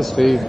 Hi, Steve.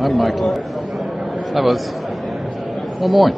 I'm Michael. Hi, Buzz. One more.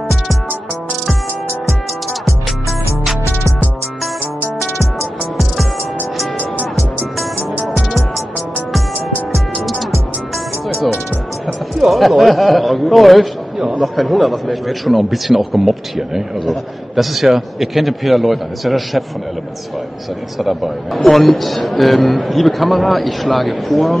So. Ja, läuft. Ja, gut. Läuft. Ja, noch kein Hunger, was mehr. Ich werde schon auch ein bisschen auch gemobbt hier. Ne? Also, das ist ja, ihr kennt den Peter Leutner, das ist ja der Chef von Element 2. Ist halt extra dabei. Ne? Und ähm, liebe Kamera, ich schlage vor,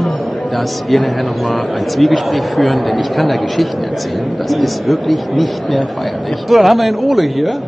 dass wir nachher nochmal ein Zwiegespräch führen, denn ich kann da Geschichten erzählen. Das ist wirklich nicht mehr feierlich. So, dann haben wir den Ole hier.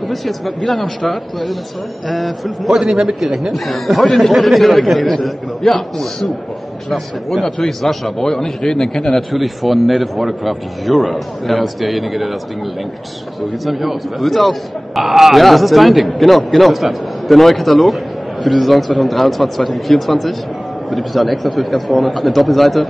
Du bist jetzt wie lange am Start bei Element 2? Äh, fünf Monate. Heute nicht mehr mitgerechnet. Heute nicht Heute nicht mehr mitgerechnet. genau. Ja, super. Klasse. Und natürlich Sascha, brauche ich auch nicht reden, den kennt er natürlich von Native Watercraft Europe. Der ist derjenige, der das Ding lenkt. So sieht's nämlich aus. Oder? So sieht's aus. Ah, das ist dein Ding. Genau, genau. Was ist das? Der neue Katalog für die Saison 2023, 2024. Mit dem Titan X natürlich ganz vorne. Hat eine Doppelseite.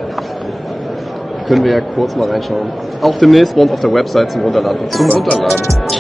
Können wir ja kurz mal reinschauen. Auch demnächst bei uns auf der Website zum Runterladen. Zum Runterladen.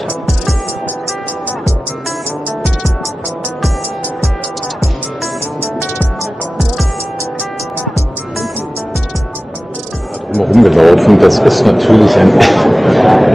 Rumgelaufen. Das ist natürlich ein,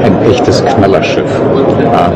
ein echtes Knallerschiff. Ja.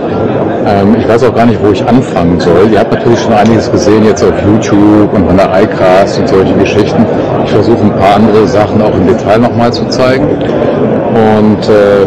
Ähm, ich weiß auch gar nicht, wo ich anfangen soll. Ihr habt natürlich schon einiges gesehen jetzt auf YouTube und von der iCast und solche Geschichten. Ich versuche ein paar andere Sachen auch im Detail nochmal zu zeigen. Und äh,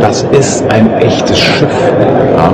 das ist ein echtes Schiff. Ja.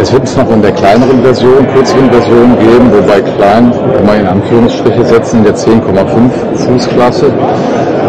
Es wird es noch in der kleineren Version, kürzeren Version geben, wobei klein, kann man in Anführungsstriche setzen, in der 10,5 Fußklasse.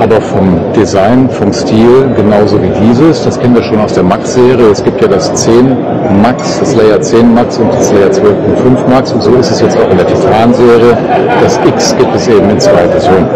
Aber vom Design, vom Stil genauso wie dieses. Das kennen wir schon aus der Max-Serie. Es gibt ja das 10 Max, das Layer 10 Max und das Layer 12.5 Max. Und so ist es jetzt auch in der Titan-Serie. Das X gibt es eben in zwei Versionen.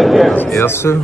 Erste,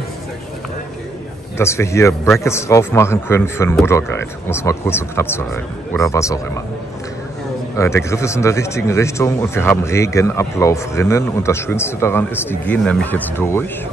dass wir hier Brackets drauf machen können für einen Motorguide, um es mal kurz und knapp zu halten oder was auch immer. Äh, Der Griff ist in der richtigen Richtung und wir haben Regenablaufrinnen und das Schönste daran ist, die gehen nämlich jetzt durch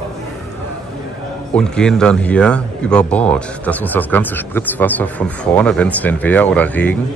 und gehen dann hier über Bord, dass uns das ganze Spritzwasser von vorne, wenn es denn wäre oder Regen,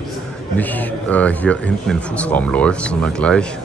nicht äh, hier hinten in den Fußraum läuft, sondern gleich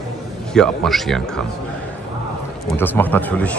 hier abmarschieren kann. Und das macht natürlich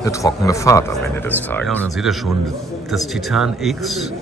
eine trockene Fahrt am Ende des Tages. Ja, und dann seht ihr schon, das Titan X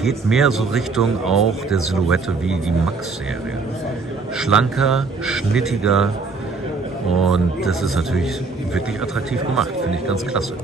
geht mehr so Richtung auch der Silhouette wie die Max-Serie. Schlanker, schnittiger und das ist natürlich wirklich attraktiv gemacht, finde ich ganz klasse.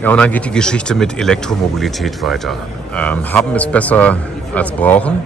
Ja, und dann geht die Geschichte mit Elektromobilität weiter. Ähm, haben ist besser als brauchen.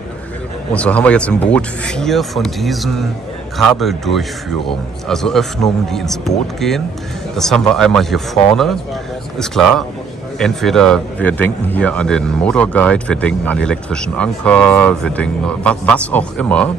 Und so haben wir jetzt im Boot vier von diesen Kabeldurchführungen, also Öffnungen, die ins Boot gehen. Das haben wir einmal hier vorne. Ist klar, entweder wir denken hier an den Motorguide, wir denken an elektrischen Anker, wir denken was, was auch immer.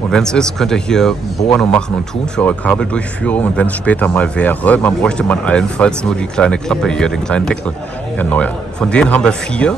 Und wenn es ist, könnt ihr hier bohren und machen und tun für eure Kabeldurchführung. Und wenn es später mal wäre, man bräuchte man allenfalls nur die kleine Klappe hier, den kleinen Deckel erneuern. Von denen haben wir vier.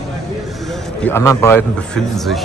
Die anderen beiden befinden sich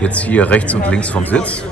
jetzt hier rechts und links vom Sitz.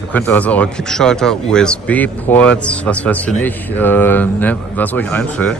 Ihr könnt also eure Kippschalter, USB-Ports, was weiß ich nicht, äh, ne, was euch einfällt,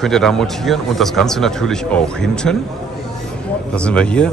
könnt ihr da montieren und das Ganze natürlich auch hinten. Da sind wir hier.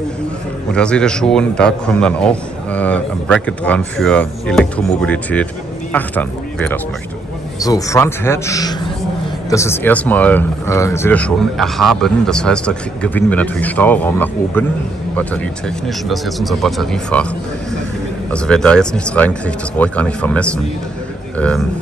Und da seht ihr schon, da kommen dann auch äh, ein Bracket dran für Elektromobilität. Achtern, wer das möchte. So, Front Hatch, das ist erstmal, äh, seht ihr schon, erhaben. Das heißt, da gewinnen wir natürlich Stauraum nach oben, batterietechnisch. Und das ist jetzt unser Batteriefach. Also wer da jetzt nichts reinkriegt, das brauche ich gar nicht vermessen. Ähm,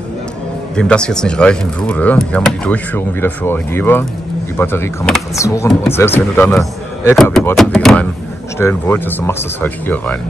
wem das jetzt nicht reichen würde, hier haben wir die Durchführung wieder für eure Geber. Die Batterie kann man verzurren und selbst wenn du da eine LKW-Batterie reinstellen wolltest, dann machst du es halt hier rein.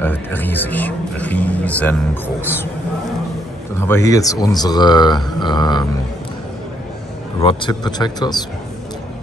Äh, riesig, riesengroß. Dann haben wir hier jetzt unsere ähm, Rod Tip Protectors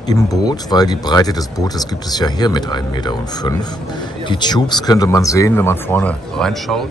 im Boot, weil die Breite des Bootes gibt es ja hier mit 1,05 Meter. Die Tubes könnte man sehen, wenn man vorne reinschaut.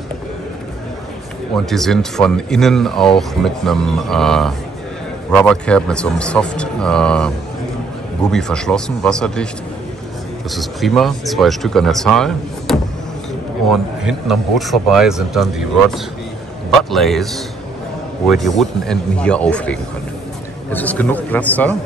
Und die sind von innen auch mit einem äh, Rubbercap, mit so einem Soft äh, Gummi verschlossen, wasserdicht. Das ist prima, zwei Stück an der Zahl. Und hinten am Boot vorbei sind dann die Rod Buttlays wo ihr die roten Enden hier auflegen könnt. Es ist genug Platz da,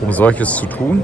um solches zu tun.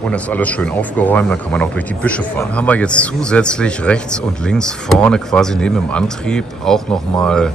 Und es ist alles schön aufgeräumt, dann kann man auch durch die Büsche fahren. Dann haben wir jetzt zusätzlich rechts und links vorne quasi neben dem Antrieb auch nochmal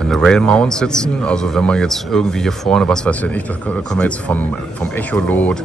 eine Rail Mount sitzen. Also wenn man jetzt irgendwie hier vorne, was weiß ich, das können wir jetzt vom, vom Echolot,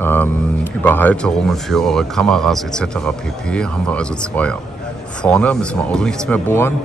ähm, Überhalterungen für eure Kameras etc. pp. haben wir also zwei. Vorne müssen wir auch nichts mehr bohren.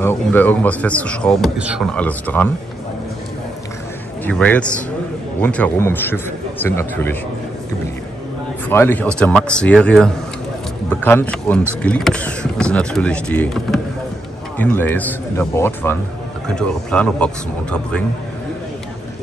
Äh, um da irgendwas festzuschrauben, ist schon alles dran. Die Rails rundherum ums Schiff sind natürlich geblieben. Freilich aus der Max-Serie bekannt und geliebt sind natürlich die Inlays in der Bordwand. Da könnt ihr eure Planoboxen unterbringen.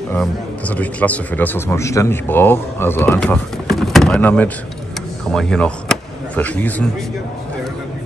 Ähm, das ist natürlich klasse für das, was man ständig braucht. Also einfach rein damit. Kann man hier noch verschließen.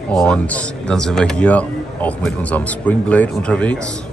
Und dann sind wir hier auch mit unserem Springblade unterwegs.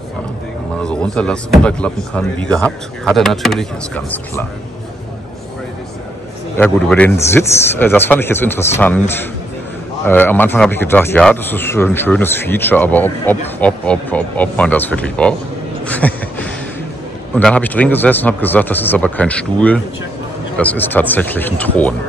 Wenn man also runterlassen, runterklappen kann, wie gehabt. Hat er natürlich, ist ganz klar. Ja gut, über den Sitz, äh, das fand ich jetzt interessant. Äh, am Anfang habe ich gedacht, ja, das ist ein schönes Feature, aber ob, ob, ob, ob, ob, ob man das wirklich braucht? und dann habe ich drin gesessen und habe gesagt, das ist aber kein Stuhl, das ist tatsächlich ein Thron.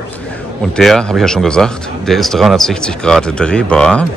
Und der, habe ich ja schon gesagt, der ist 360 Grad drehbar.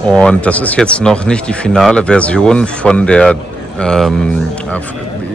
Und das ist jetzt noch nicht die finale Version von der ähm,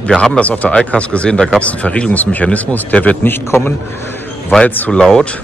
wir haben das auf der ICAS gesehen, da gab es einen Verriegelungsmechanismus, der wird nicht kommen, weil zu laut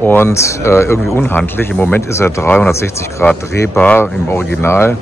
und äh, irgendwie unhandlich. Im Moment ist er 360 Grad drehbar im Original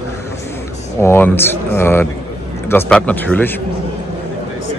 und äh, das bleibt natürlich.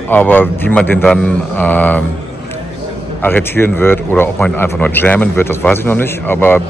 Aber wie man den dann äh, arretieren wird oder ob man ihn einfach nur jammen wird, das weiß ich noch nicht. Aber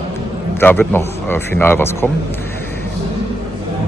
da wird noch äh, final was kommen.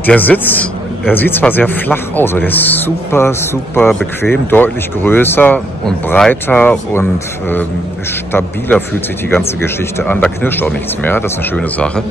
Der Sitz er sieht zwar sehr flach aus, aber der ist super, super bequem, deutlich größer und breiter und ähm, stabiler fühlt sich die ganze Geschichte an. Da knirscht auch nichts mehr, das ist eine schöne Sache,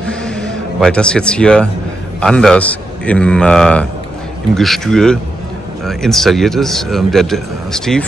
weil das jetzt hier anders im, äh, im Gestühl äh, installiert ist. Ähm, der, der Steve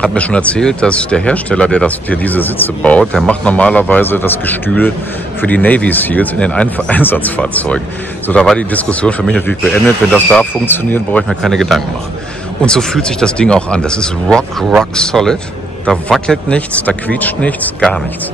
hat mir schon erzählt, dass der Hersteller, der, das, der diese Sitze baut, der macht normalerweise das Gestühl für die Navy Seals in den Einsatzfahrzeugen. So, da war die Diskussion für mich natürlich beendet. Wenn das da funktioniert, brauche ich mir keine Gedanken machen. Und so fühlt sich das Ding auch an. Das ist rock, rock solid. Da wackelt nichts, da quietscht nichts, gar nichts.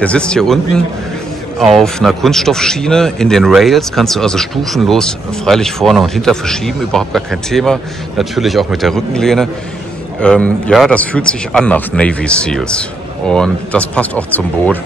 Der sitzt hier unten auf einer Kunststoffschiene in den Rails, kannst du also stufenlos freilich vorne und hinter verschieben, überhaupt gar kein Thema. Natürlich auch mit der Rückenlehne. Ähm, ja, das fühlt sich an nach Navy Seals. Und das passt auch zum Boot,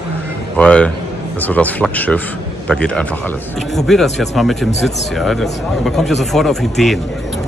weil das ist so das Flaggschiff. Da geht einfach alles. Ich probiere das jetzt mal mit dem Sitz. Ja, das bekommt ihr sofort auf Ideen.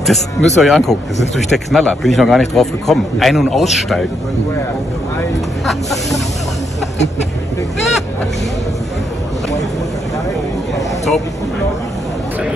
Das müsst ihr euch angucken. Das ist natürlich der Knaller. Bin ich noch gar nicht drauf gekommen. Ein- und aussteigen. Top.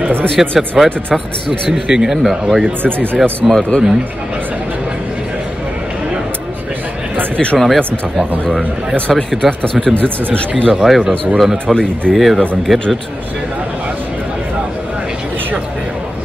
Das ist jetzt der zweite Tag, so ziemlich gegen Ende. Aber jetzt sitze ich das erste Mal drin. Das hätte ich schon am ersten Tag machen sollen. Erst habe ich gedacht, das mit dem Sitz ist eine Spielerei oder so oder eine tolle Idee oder so ein Gadget.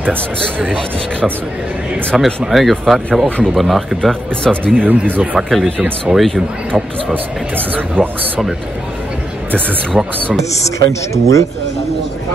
Das ist richtig klasse. Das haben mir schon einige gefragt. Ich habe auch schon drüber nachgedacht. Ist das Ding irgendwie so wackelig und Zeug und taugt das was? Ey, das ist rock solid. Das ist rock solid. Das ist kein Stuhl.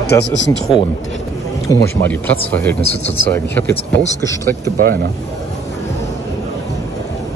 Das ist ein Thron. Um euch mal die Platzverhältnisse zu zeigen. Ich habe jetzt ausgestreckte Beine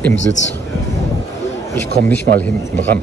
im Sitz. Ich komme nicht mal hinten ran.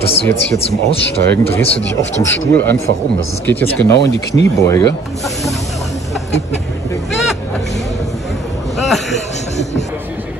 Dass du jetzt hier zum Aussteigen drehst du dich auf dem Stuhl einfach um. Das geht jetzt genau in die Kniebeuge.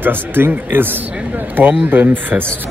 Das Ding ist bombenfest.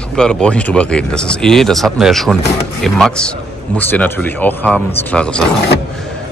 Schublade brauche ich nicht drüber reden. Das ist eh, das hatten wir ja schon im Max. Muss der natürlich auch haben, ist klare Sache.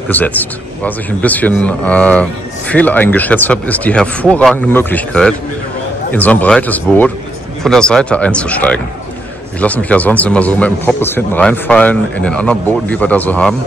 Gesetzt. Was ich ein bisschen äh, fehl eingeschätzt habe, ist die hervorragende Möglichkeit, in so ein breites Boot von der Seite einzusteigen. Ich lasse mich ja sonst immer so mit dem Poppes hinten reinfallen in den anderen Booten, die wir da so haben.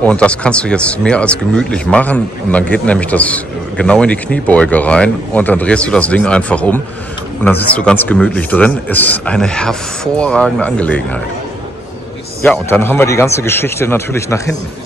Und das kannst du jetzt mehr als gemütlich machen. Und dann geht nämlich das genau in die Kniebeuge rein und dann drehst du das Ding einfach um und dann sitzt du ganz gemütlich drin. Ist eine hervorragende Angelegenheit. Ja, und dann haben wir die ganze Geschichte natürlich nach hinten.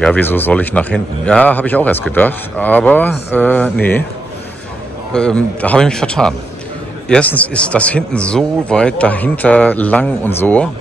Ja, wieso soll ich nach hinten? Ja, habe ich auch erst gedacht, aber äh, nee, ähm, da habe ich mich vertan. Erstens ist das hinten so weit dahinter lang und so,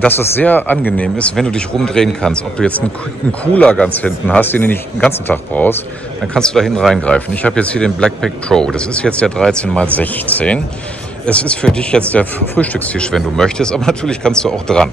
dass es sehr angenehm ist, wenn du dich rumdrehen kannst. Ob du jetzt einen, Cooler ganz hinten hast, den du nicht den ganzen Tag brauchst, dann kannst du da hinten reingreifen. Ich habe jetzt hier den Blackpack Pro. Das ist jetzt der 13 x 16. Es ist für dich jetzt der Frühstückstisch, wenn du möchtest, aber natürlich kannst du auch dran.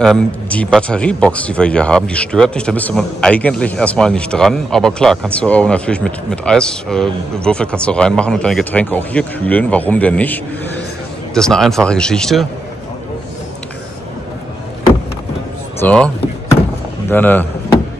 Ähm, die Batteriebox, die wir hier haben, die stört nicht. Da müsste man eigentlich erstmal nicht dran. Aber klar, kannst du auch natürlich mit, mit Eiswürfel äh, kannst du reinmachen und deine Getränke auch hier kühlen. Warum denn nicht? Das ist eine einfache Geschichte. So, wenn deine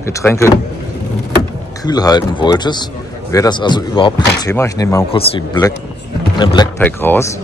Getränke kühl halten wolltest, wäre das also überhaupt kein Thema. Ich nehme mal kurz die Black, den Blackpack raus.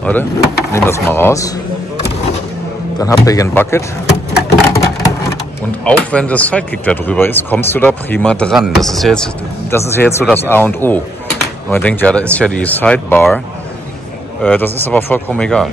Warte, ich nehme das mal raus. Dann habt ihr hier ein Bucket. Und auch wenn das Sidekick da drüber ist, kommst du da prima dran. Das ist ja jetzt, das ist ja jetzt so das A und O. Und man denkt, ja, da ist ja die Sidebar. Äh, das ist aber vollkommen egal.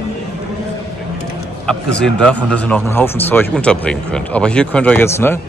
Abgesehen davon, dass ihr noch einen Haufen Zeug unterbringen könnt. Aber hier könnt ihr jetzt ne,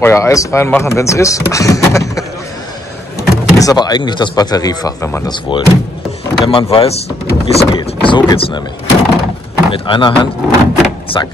euer Eis reinmachen, wenn es ist. ist aber eigentlich das Batteriefach, wenn man das wollte. Wenn man weiß, wie es geht. So geht es nämlich. Mit einer Hand, zack.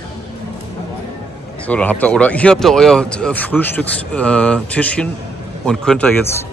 So, dann habt ihr, oder hier habt ihr euer äh, Frühstückstischchen äh, und könnt da jetzt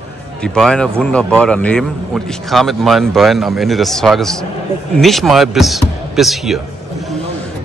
die Beine wunderbar daneben. Und ich kam mit meinen Beinen am Ende des Tages nicht mal bis, bis hier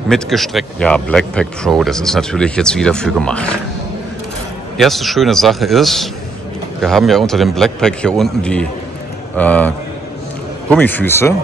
mitgestreckt. Ja, Blackpack Pro, das ist natürlich jetzt wieder für gemacht. Erste schöne Sache ist, wir haben ja unter dem Blackpack hier unten die äh, Gummifüße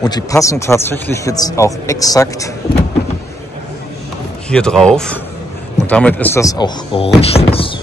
und die passen tatsächlich jetzt auch exakt hier drauf und damit ist das auch rutschfest.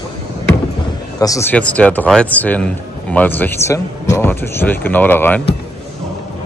Das ist jetzt der 13 mal 16. So, warte, stelle ich genau da rein.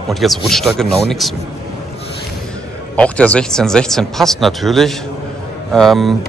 Und jetzt rutscht da genau nichts mehr. Auch der 1616 passt natürlich. Ähm,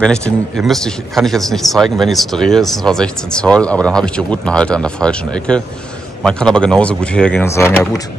wenn ich den, ihr müsst ich, kann ich jetzt nicht zeigen, wenn ich es drehe, es ist zwar 16 Zoll, aber dann habe ich die Routenhalter an der falschen Ecke. Man kann aber genauso gut hergehen und sagen, ja gut,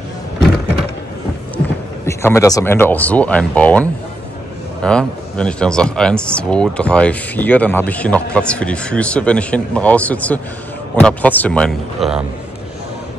ich kann mir das am Ende auch so einbauen. Ja, wenn ich dann sage 1, 2, 3, 4, dann habe ich hier noch Platz für die Füße, wenn ich hinten raus sitze und habe trotzdem mein ähm,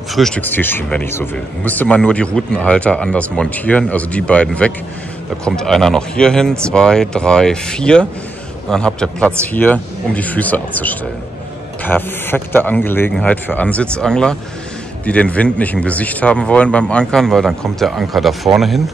Frühstückstischchen, wenn ich so will. Müsste man nur die Routenhalter anders montieren, also die beiden weg. Da kommt einer noch hier hin, zwei, drei, vier. Und dann habt ihr Platz hier, um die Füße abzustellen. Perfekte Angelegenheit für Ansitzangler, die den Wind nicht im Gesicht haben wollen beim Ankern, weil dann kommt der Anker da vorne hin.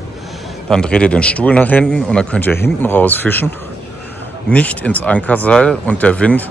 Dann dreht ihr den Stuhl nach hinten und dann könnt ihr hinten raus fischen. Nicht ins Ankerseil und der Wind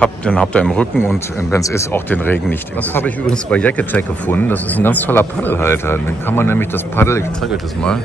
habt, den habt ihr im Rücken und wenn es ist, auch den Regen nicht im Das habe ich übrigens bei Yakatech gefunden. Das ist ein ganz toller Paddelhalter. Dann kann man nämlich das Paddel, ich zeige euch das mal.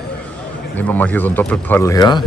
Nehmen wir mal hier so ein Doppelpaddel her.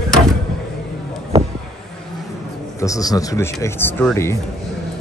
Das ist natürlich echt sturdy.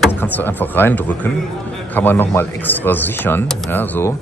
Das kannst du einfach reindrücken. Kann man nochmal extra sichern. Ja, so.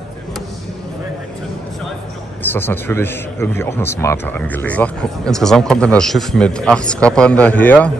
Ist das natürlich irgendwie auch eine smarte Angelegenheit. Insgesamt kommt dann das Schiff mit acht Skappern daher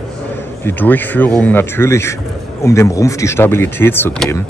die Durchführung natürlich, um dem Rumpf die Stabilität zu geben.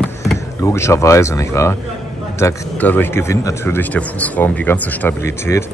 Logischerweise, nicht wahr? Da, dadurch gewinnt natürlich der Fußraum die ganze Stabilität.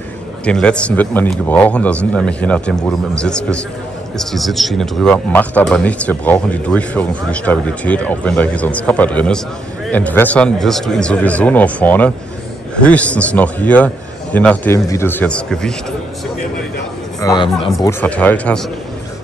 Den letzten wird man nie gebrauchen. Da sind nämlich, je nachdem, wo du mit dem Sitz bist, ist die Sitzschiene drüber. Macht aber nichts. Wir brauchen die Durchführung für die Stabilität, auch wenn da hier so ein Skapper drin ist. Entwässern wirst du ihn sowieso nur vorne. Höchstens noch hier, je nachdem, wie du es jetzt Gewicht ähm, am Boot verteilt hast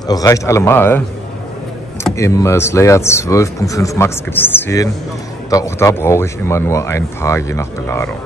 reicht allemal. Im äh, Slayer 12.5 Max gibt es 10. Da, auch da brauche ich immer nur ein paar, je nach Beladung.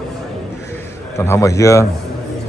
Dann haben wir hier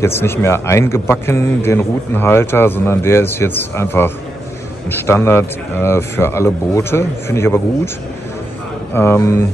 jetzt nicht mehr eingebacken, den Routenhalter, sondern der ist jetzt einfach ein Standard äh, für alle Boote. Finde ich aber gut, ähm,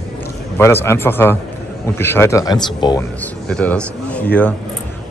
weil das einfacher und gescheiter einzubauen ist. Ihr das? Hier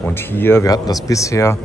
und hier. Wir hatten das bisher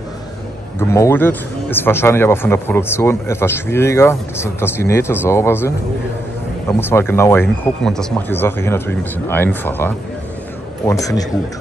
gemoldet, ist wahrscheinlich aber von der Produktion etwas schwieriger, dass, dass die Nähte sauber sind. Da muss man halt genauer hingucken und das macht die Sache hier natürlich ein bisschen einfacher und finde ich gut.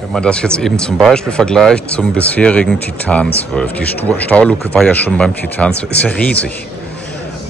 Wenn man das jetzt eben zum Beispiel vergleicht zum bisherigen Titan 12. Die Stauluke war ja schon beim Titan 12, ist ja riesig.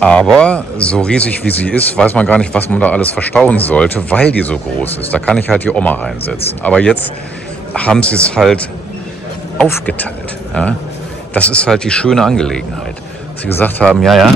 Aber so riesig wie sie ist, weiß man gar nicht, was man da alles verstauen sollte, weil die so groß ist. Da kann ich halt die Oma reinsetzen. Aber jetzt haben sie es halt aufgeteilt. Ja? das ist halt die schöne Angelegenheit. Sie gesagt haben, ja, ja,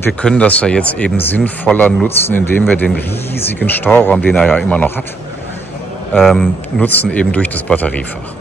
wir können das ja jetzt eben sinnvoller nutzen, indem wir den riesigen Stauraum, den er ja immer noch hat, ähm, nutzen eben durch das Batteriefach.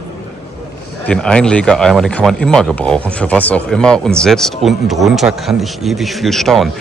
Den Einlegeeimer, den kann man immer gebrauchen, für was auch immer. Und selbst unten drunter kann ich ewig viel stauen.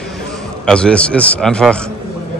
Also es ist einfach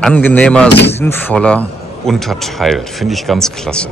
angenehmer, sinnvoller unterteilt. Finde ich ganz klasse.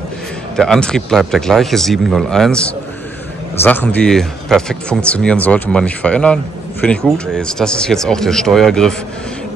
Der Antrieb bleibt der gleiche, 701. Sachen, die perfekt funktionieren, sollte man nicht verändern. Finde ich gut. Das ist jetzt auch der Steuergriff,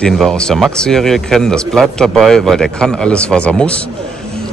den wir aus der Max-Serie kennen. Das bleibt dabei, weil der kann alles, was er muss.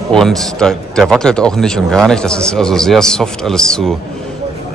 Und da, der wackelt auch nicht und gar nicht. Das ist also sehr soft alles zu,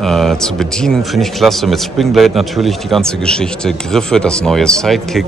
äh, zu bedienen. Finde ich klasse. Mit Springblade natürlich die ganze Geschichte. Griffe, das neue Sidekick.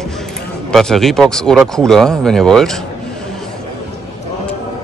Batteriebox oder Cooler, wenn ihr wollt.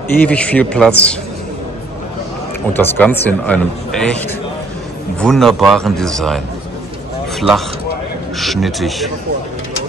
Ewig viel Platz. Und das Ganze in einem echt wunderbaren Design. Flach, schnittig,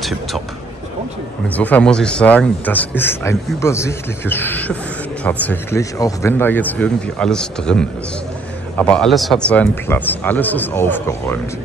tipptopp. Und insofern muss ich sagen, das ist ein übersichtliches Schiff tatsächlich, auch wenn da jetzt irgendwie alles drin ist. Aber alles hat seinen Platz, alles ist aufgeräumt.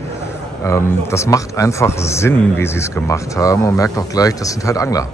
Ähm, das macht einfach Sinn, wie sie es gemacht haben. Man merkt auch gleich, das sind halt Angler.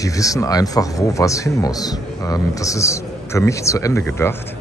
Die wissen einfach, wo was hin muss. Ähm, das ist für mich zu Ende gedacht.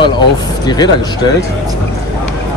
Das Ding mal auf die Räder gestellt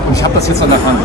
und ich habe das jetzt an der Hand.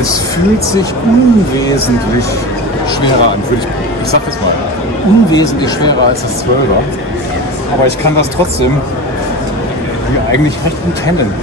Es fühlt sich unwesentlich schwerer an, ich, ich sag das mal, unwesentlich schwerer als das 12er. Aber ich kann das trotzdem wie eigentlich recht gut handeln.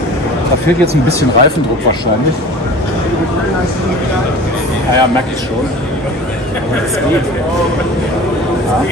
Da fehlt jetzt ein bisschen Reifendruck wahrscheinlich. Naja, merke ich schon. Das geht. Ja.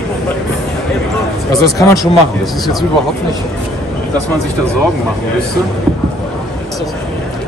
Also das kann man schon machen. Das ist jetzt überhaupt nicht, dass man sich da Sorgen machen müsste.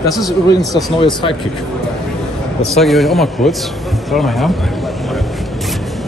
Das ist übrigens das neue Sidekick. Das zeige ich euch auch mal kurz. Schau mal her.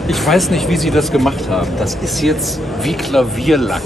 Ich weiß nicht, wie sie das gemacht haben. Das ist jetzt wie Klavierlack.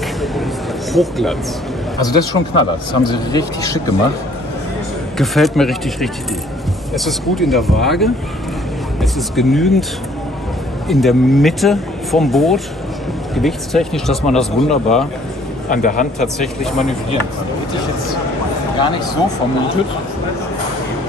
Hochglanz. Also das ist schon Knaller. Das haben sie richtig schick gemacht. Gefällt mir richtig, richtig gut. Es ist gut in der Waage. Es ist genügend in der Mitte vom Boot, gewichtstechnisch, dass man das wunderbar an der Hand tatsächlich manövrieren kann. Hätte ich jetzt gar nicht so vermutet.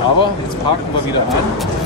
Aber jetzt parken wir wieder ein.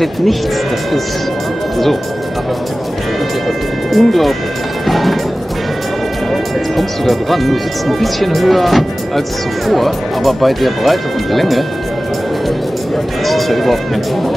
Wackelt nichts. Das ist so. Unglaublich. Jetzt kommst du da dran. Du sitzt ein bisschen höher als zuvor, aber bei der Breite und Länge ist das ja überhaupt kein Thema.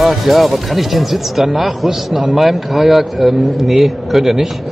Gefragt, ja, aber kann ich den Sitz dann nachrüsten an meinem Kajak? Ähm, nee, könnt ihr nicht.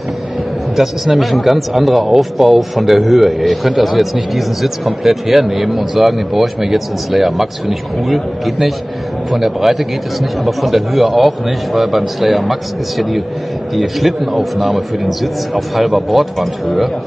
Das ist nämlich ein ganz anderer Aufbau von der Höhe her. Ihr könnt also jetzt nicht diesen Sitz komplett hernehmen und sagen, den baue ich mir jetzt ins Slayer Max, finde ich cool. Geht nicht. Von der Breite geht es nicht, aber von der Höhe auch nicht, weil beim Slayer Max ist ja die, die Schlittenaufnahme für den Sitz auf halber Bordwandhöhe.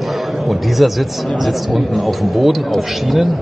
Und dieser Sitz sitzt unten auf dem Boden, auf Schienen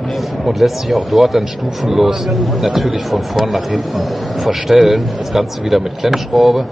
und lässt sich auch dort dann stufenlos natürlich von vorn nach hinten verstellen. Das Ganze wieder mit Klemmschraube.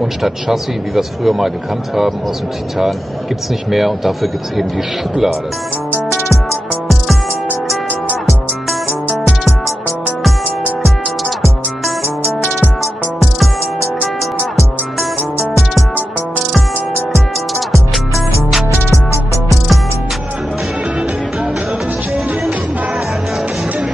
Und statt Chassis, wie wir es früher mal gekannt haben, aus dem Titan, gibt es nicht mehr und dafür gibt es eben die Schublade.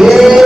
Amém.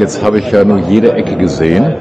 Jetzt habe ich ja nur jede Ecke gesehen.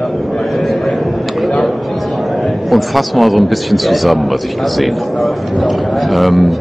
Und fass mal so ein bisschen zusammen, was ich gesehen habe. Ähm,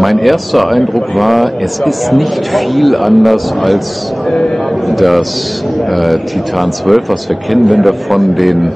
mein erster Eindruck war, es ist nicht viel anders als das äh, Titan 12, was wir kennen, wenn wir von den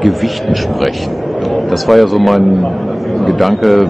Gewichten sprechen. Das war ja so mein Gedanke,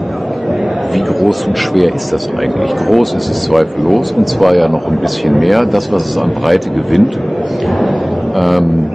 wie groß und schwer ist das eigentlich? Groß ist es zweifellos und zwar ja noch ein bisschen mehr. Das, was es an Breite gewinnt, ähm,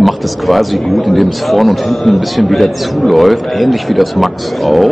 macht es quasi gut, indem es vorne und hinten ein bisschen wieder zuläuft, ähnlich wie das Max auch.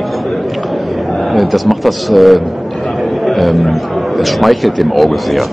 Äh, Das macht das, äh, ähm, es schmeichelt dem Auge sehr.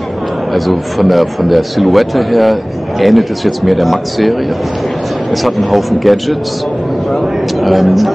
Also von der, von der Silhouette her ähnelt es jetzt mehr der Max-Serie. Es hat einen Haufen Gadgets. Ähm,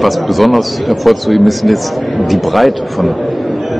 was besonders hervorzuheben ist, jetzt die Breite von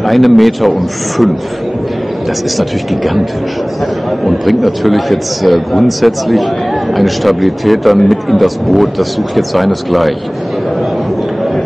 einem Meter und fünf. Das ist natürlich gigantisch und bringt natürlich jetzt äh, grundsätzlich eine Stabilität dann mit in das Boot. Das sucht jetzt seinesgleichen.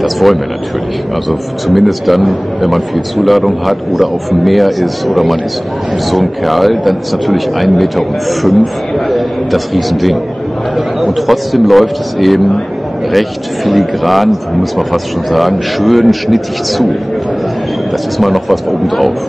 Das wollen wir natürlich. Also zumindest dann, wenn man viel Zuladung hat oder auf dem Meer ist oder man ist so ein Kerl, dann ist natürlich ein Meter und fünf das Riesending. Und trotzdem läuft es eben recht filigran, muss man fast schon sagen, schön schnittig zu. Das ist mal noch was obendrauf.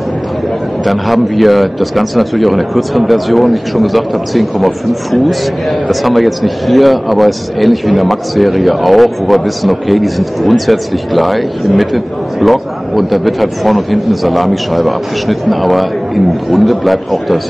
Dann haben wir das Ganze natürlich auch in der kürzeren Version, wie ich schon gesagt habe, 10,5 Fuß. Das haben wir jetzt nicht hier, aber es ist ähnlich wie in der Max-Serie auch, wo wir wissen, okay, die sind grundsätzlich gleich im Mittelblock und da wird halt vorne und hinten eine Salamischeibe abgeschnitten, aber im Grunde bleibt auch das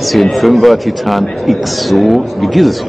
10,5er Titan X so wie dieses.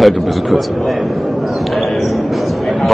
Halt ein bisschen kürzer.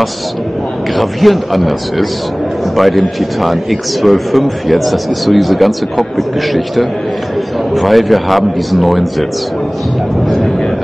Was gravierend anders ist bei dem Titan X125 jetzt, das ist so diese ganze Cockpit-Geschichte, weil wir haben diesen neuen Sitz.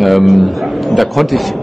Ähm, da konnte ich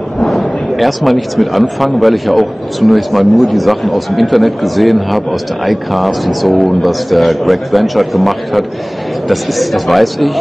erstmal nichts mit anfangen, weil ich ja auch zunächst mal nur die Sachen aus dem Internet gesehen habe, aus der iCast und so und was der Greg Blanchard gemacht hat. Das ist, das weiß ich,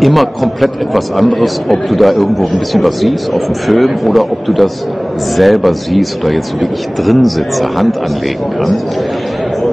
immer komplett etwas anderes, ob du da irgendwo ein bisschen was siehst auf dem Film oder ob du das selber siehst oder jetzt wirklich drin sitze, Hand anlegen kann.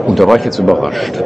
Und da war ich jetzt überrascht.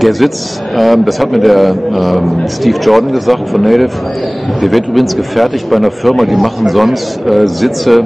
Der Sitz, ähm, das hat mir der ähm, Steve Jordan gesagt von Native, der wird übrigens gefertigt bei einer Firma, die machen sonst äh, Sitze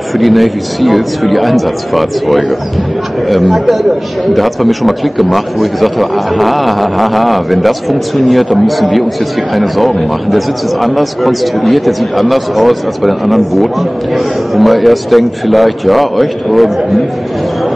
für die Navy Seals, für die Einsatzfahrzeuge. Ähm, da hat es bei mir schon mal Klick gemacht, wo ich gesagt habe, aha, aha, wenn das funktioniert, dann müssen wir uns jetzt hier keine Sorgen machen. Der Sitz ist anders konstruiert, der sieht anders aus als bei den anderen Booten, wo man erst denkt, vielleicht, ja, echt, aber, hm.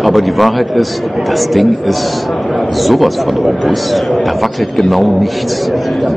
aber die Wahrheit ist, das Ding ist sowas von robust, da wackelt genau nichts,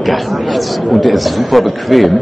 gar nichts. Und der ist super bequem.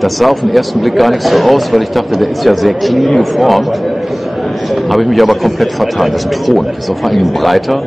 Das sah auf den ersten Blick gar nicht so aus, weil ich dachte, der ist ja sehr clean geformt. Habe ich mich aber komplett vertan. Das thront, das ist vor allem breiter.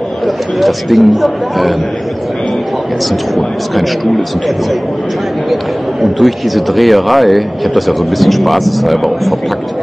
Das Ding ähm, ja, ist ein Thron, ist kein Stuhl, ist ein Thron. Und durch diese Dreherei, ich habe das ja so ein bisschen spaßeshalber auch verpackt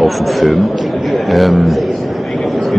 auf dem Film, ähm,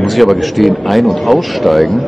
muss ich aber gestehen, ein- und aussteigen,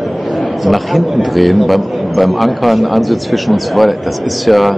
nach hinten drehen, beim, beim Ankern, Ansitzfischen und so weiter, das ist ja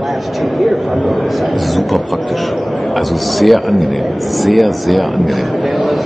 super praktisch. Also sehr angenehm, sehr, sehr angenehm.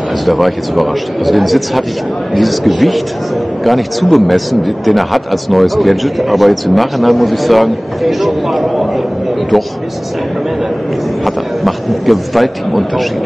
Also da war ich jetzt überrascht. Also den Sitz hatte ich, dieses Gewicht gar nicht zugemessen, den er hat als neues Gadget, aber jetzt im Nachhinein muss ich sagen, doch, hat er, macht einen gewaltigen Unterschied.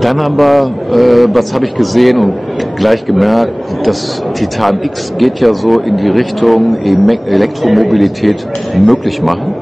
Dann haben wir, äh, was habe ich gesehen und gleich gemerkt, das Titan X geht ja so in die Richtung Elektromobilität möglich machen.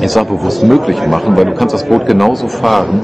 ich sage bewusst möglich machen, weil du kannst das Boot genauso fahren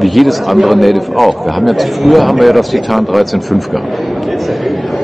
wie jedes andere Native auch. Wir haben jetzt, früher haben wir ja das Titan 13.5 gehabt.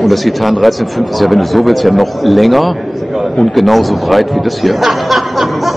Und das Titan 13.5 ist ja, wenn du so willst, ja noch länger und genauso breit wie das hier.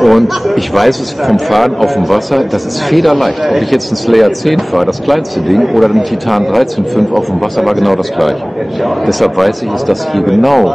Und ich weiß es vom Fahren auf dem Wasser, das ist federleicht. Ob ich jetzt ein Slayer 10 fahre, das kleinste Ding, oder ein Titan 13.5 auf dem Wasser war genau das gleiche. Deshalb weiß ich, ist das hier genau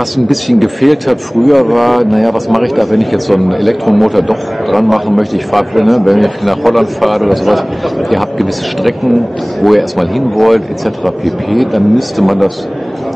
was ein bisschen gefehlt hat früher war, naja, was mache ich da, wenn ich jetzt so einen Elektromotor doch dran machen möchte? Ich fahre, ne, wenn ich nach Holland fahre oder sowas, ihr habt gewisse Strecken, wo ihr erstmal hin wollt, etc. pp., dann müsste man das,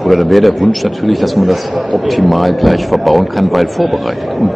oder dann wäre der Wunsch natürlich, dass man das optimal gleich verbauen kann, weil vorbereitet. Und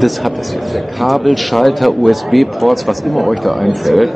das hat es jetzt. Der Kabel, Schalter, USB-Ports, was immer euch da einfällt,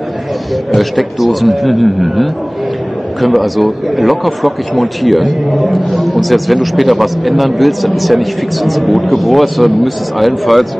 äh, Steckdosen, können wir also locker flockig montieren. Und selbst wenn du später was ändern willst, dann ist ja nicht fix ins Boot gebohrt, sondern du müsstest allenfalls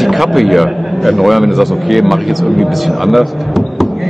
die Kappe hier erneuern, wenn du sagst, okay, mache ich jetzt irgendwie ein bisschen anders.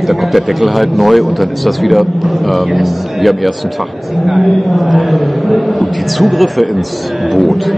Dann kommt der Deckel halt neu und dann ist das wieder ähm, wie am ersten Tag. Und die Zugriffe ins Boot,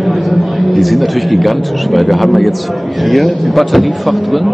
die sind natürlich gigantisch, weil wir haben ja jetzt hier ein Batteriefach drin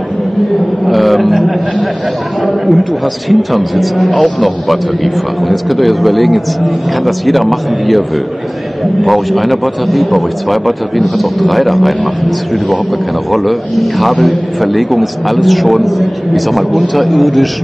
ähm, und du hast hinterm Sitz auch noch ein Batteriefach. Und jetzt könnt ihr euch überlegen, jetzt kann das jeder machen, wie er will. Brauche ich eine Batterie, brauche ich zwei Batterien, du kannst auch drei da reinmachen. Das spielt überhaupt gar keine Rolle. Kabelverlegung ist alles schon, ich sag mal, unterirdisch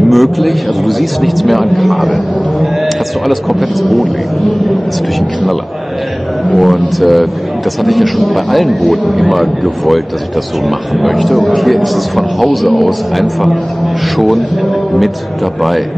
möglich. Also du siehst nichts mehr an Kabeln. Kannst du alles komplett ins Boot legen. Das ist natürlich ein Knaller. Und äh, das hatte ich ja schon bei allen Booten immer gewollt, dass ich das so machen möchte. Und hier ist es von Hause aus einfach schon mit dabei.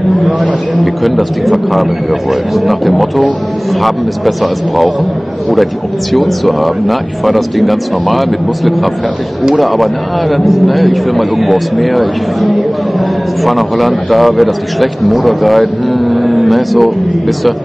Wir können das Ding verkabeln, wie wir wollen. Und nach dem Motto, haben ist besser als brauchen. Oder die Option zu haben, na, ich fahre das Ding ganz normal mit Muskelkraft fertig. Oder aber, na, dann, ne, ich will mal irgendwo aufs Meer, ich fahre nach Holland, da wäre das nicht schlecht, ein Motorguide, hm, ne, so, wisst ihr,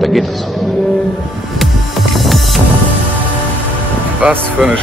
da geht es. Was für eine.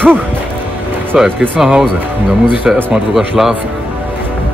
Puh. So, jetzt geht's nach Hause. Und dann muss ich da erstmal drüber schlafen.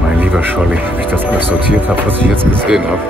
Mein lieber Scholli, wie ich das alles sortiert habe, was ich jetzt gesehen habe.